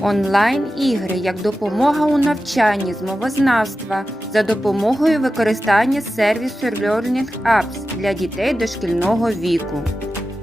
Онлайн-ігри як допомога у навчанні з мовознавства за допомогою використання сервісу Learning Apps для дітей дошкільного віку.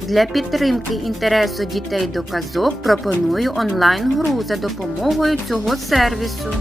Для підтримки інтересу дітей до казок пропоную онлайн-гру за допомогою цього сервісу.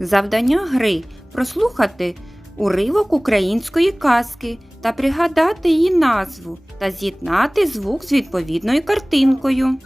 Завдання гри прослухати уривок української казки та пригадати її назву та з'єднати звук з відповідною картинкою.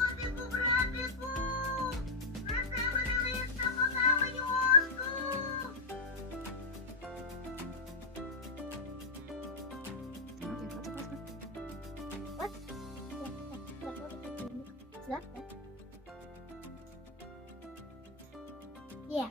Є.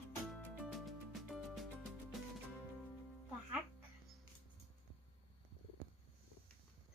Так.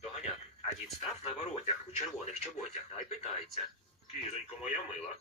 Доганяти. А дід став на воротях у червоних чоботях та й питається. Кізонько моя мила.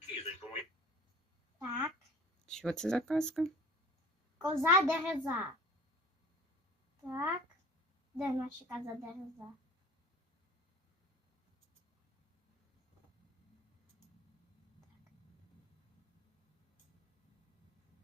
Кізонько моя. Так. Що це за казка? Коза дереза. Так. Де наша коза дереза?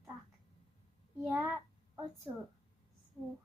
Так. Я оцю слух.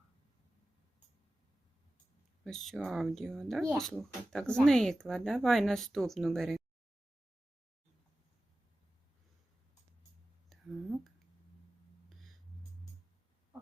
Ось що аудіо, да? Є. Послухай. Так, Да. зникла. Давай наступну бери. Так. О.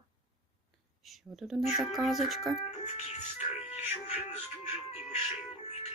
Що тут у нас за казочка? Був кіт старий, що вже не здужав і мишей ловити.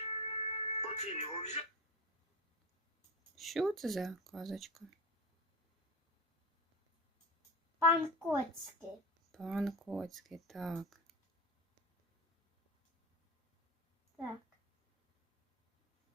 От його взяв. Що це за казочка? Пан Коцький. Пан Коцький, так. Так.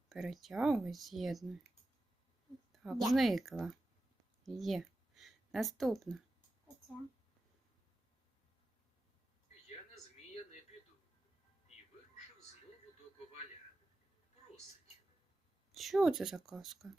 Перетягуй, з'єднуй. Так, Є. зникла. Є. Наступна. Оця. Я на змія не піду. І вирушив знову до коваля. Просить. Що це за казка?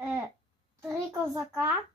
Е, три козака.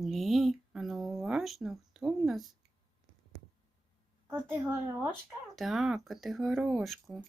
Ні, а ну уважно, хто у нас? Котигорошка. Так, Котигорошку.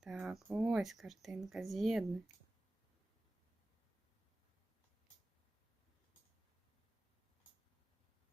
Так, ось картинка, з'єднуй.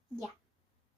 Я.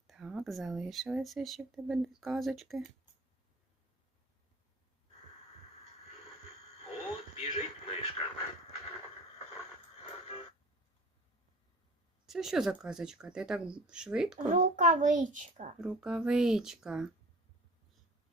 Так, залишилися ще в тебе казочки. Це що за казочка? Ти так швидко? Рукавичка. Рукавичка.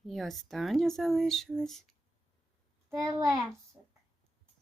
І остання залишилась. Телесик.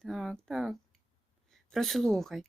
Так, так. Прослухай.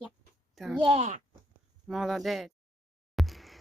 Yeah. Так, Yeah. молодець.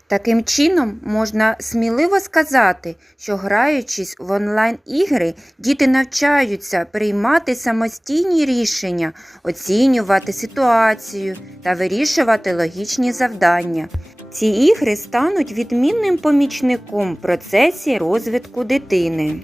Таким чином можна сміливо сказати, що граючись в онлайн-ігри, діти навчаються приймати самостійні рішення, оцінювати ситуацію та вирішувати логічні завдання. Ці ігри стануть відмінним помічником в процесі розвитку дитини.